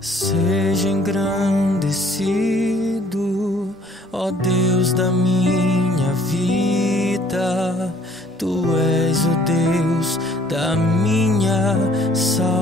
Seja engrandecido, ó Deus da minha vida. Tu és o Deus da minha salvação.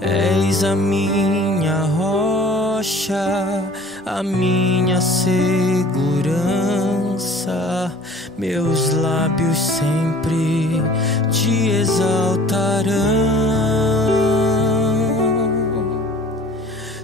És a minha rocha, a minha segurança. Meus lábios sempre te exaltarão.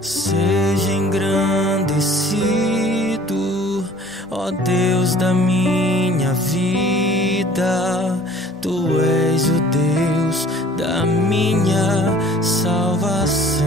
Seja engrandecido, ó Deus da minha vida. Tu és o Deus da minha salvação.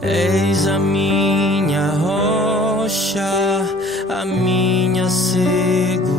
És a minha rocha, a minha segurança.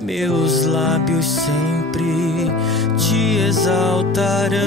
Meus lábios sempre te exaltarão.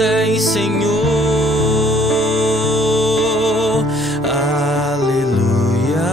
És Senhor. Aleluia,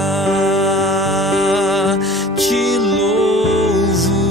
te louvo,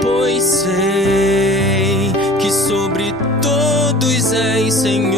pois sei que sobre todos és Senhor.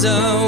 zone